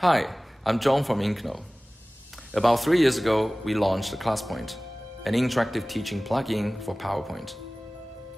Hi, I'm John from Inknoe. About three years ago, we launched ClassPoint, an interactive teaching plugin for PowerPoint.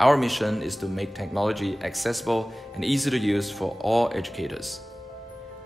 Our mission is to make technology accessible and easy to use for all educators.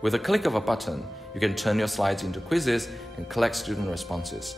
With a click of a button, you can turn your slides into quizzes and collect student responses.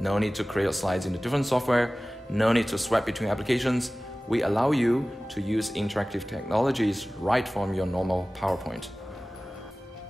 No need to create slides into different software, no need to swap between applications. We allow you to use interactive technologies right from your normal PowerPoint.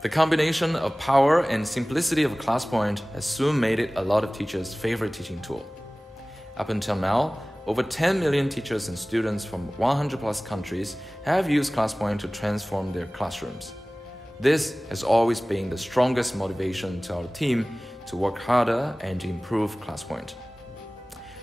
The combination of power and simplicity of ClassPoint has soon made it a lot of teachers' favorite teaching tool. Up until now, over 10 million teachers and students from 100 plus countries have used ClassPoint to transform their classrooms. This has always been the strongest motivation to our team to work harder and to improve ClassPoint.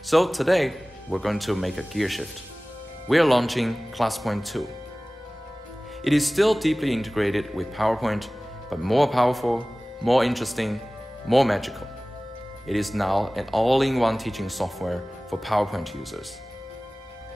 So today, we're going to make a gear shift. We are launching ClassPoint 2. It is still deeply integrated with PowerPoint but more powerful, more interesting, more magical. It is now an all in one teaching software for PowerPoint users.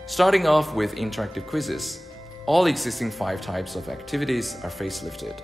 Starting off with interactive quizzes, all existing five types of activities are facelifted.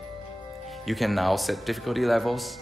You can now set difficulty levels,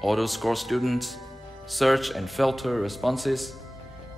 auto score students, search and filter responses,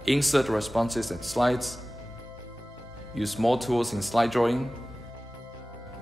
insert responses and slides, use more tools in slide drawing,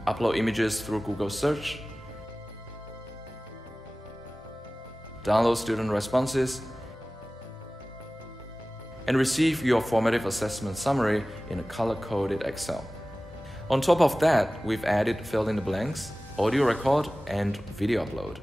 upload images through Google Search, download student responses, and receive your formative assessment summary in a color-coded Excel. On top of that, we've added fill in the blanks, audio record, and video upload.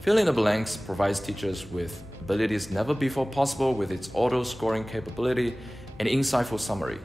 Fill in the blanks provides teachers with abilities never before possible with its auto scoring capability and insightful summary.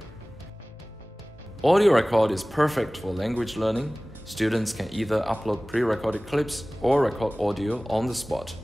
Audio record is perfect for language learning. Students can either upload pre recorded clips or record audio on the spot.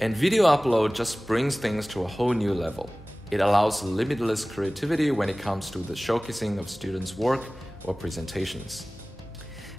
And video upload just brings things to a whole new level. It allows limitless creativity when it comes to the showcasing of students' work or presentations.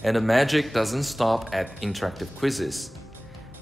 And the magic doesn't stop at interactive quizzes.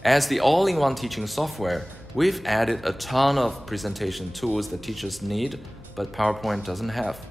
As the all in one teaching software, we've added a ton of presentation tools that teachers need, but PowerPoint doesn't have.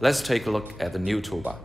Let's take a look at the new toolbar.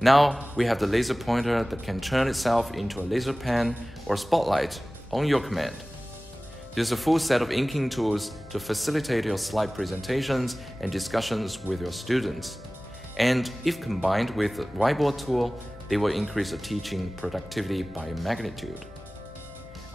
Now we have the laser pointer that can turn itself into a laser pen or spotlight on your command. There's a full set of inking tools to facilitate your slide presentations and discussions with your students. And if combined with the whiteboard tool, they will increase the teaching productivity by a magnitude.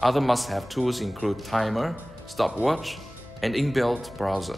Other must-have tools include timer, stopwatch, and inbuilt browser.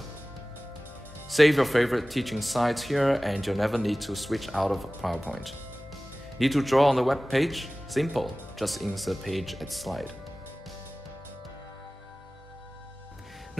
Save your favorite teaching sites here and you'll never need to switch out of PowerPoint. Need to draw on the web page? Simple, just insert page at slide.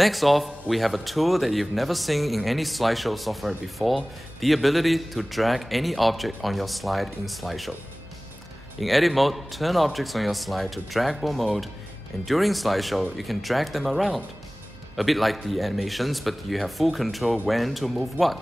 Next off, we have a tool that you've never seen in any slideshow software before, the ability to drag any object on your slide in slideshow. In edit mode, turn objects on your slide to draggable mode, and during slideshow, you can drag them around. A bit like the animations, but you have full control when to move what,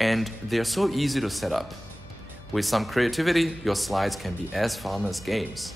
and they're so easy to set up. With some creativity, your slides can be as fun as games.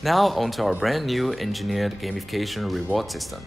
Now onto our brand new engineered gamification reward system.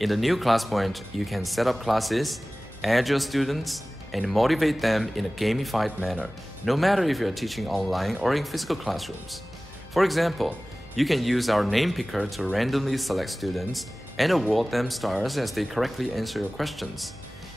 In the new ClassPoint, you can set up classes, add your students, and motivate them in a gamified manner, no matter if you're teaching online or in physical classrooms. For example, you can use our name picker to randomly select students and award them stars as they correctly answer your questions.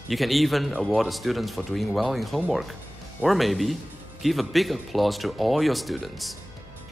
You can even award students for doing well in homework, or maybe give a big applause to all your students.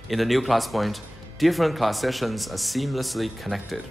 In the new ClassPoint, different class sessions are seamlessly connected.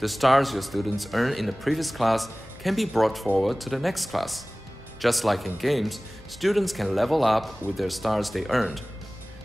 The stars your students earn in the previous class can be brought forward to the next class. Just like in games, students can level up with their stars they earned.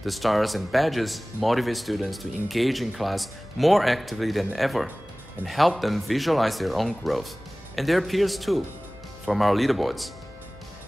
The stars and badges motivate students to engage in class more actively than ever and help them visualize their own growth, and their peers too, from our leaderboards.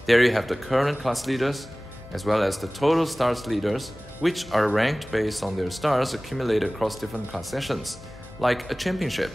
There you have the current class leaders, as well as the total stars leaders, which are ranked based on their stars accumulated across different class sessions, like a championship.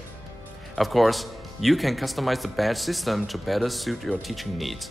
Of course, you can customize the badge system to better suit your teaching needs,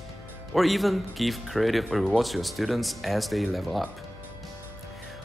or even give creative rewards to your students as they level up.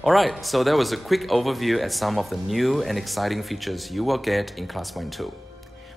Alright, so that was a quick overview at some of the new and exciting features you will get in ClassPoint 2.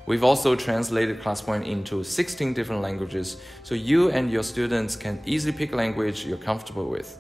We've also translated ClassPoint into 16 different languages so you and your students can easily pick a language you're comfortable with.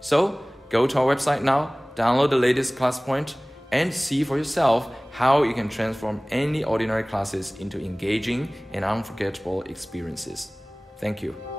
So, Go to our website now, download the latest ClassPoint, and see for yourself how you can transform any ordinary classes into engaging and unforgettable experiences. Thank you.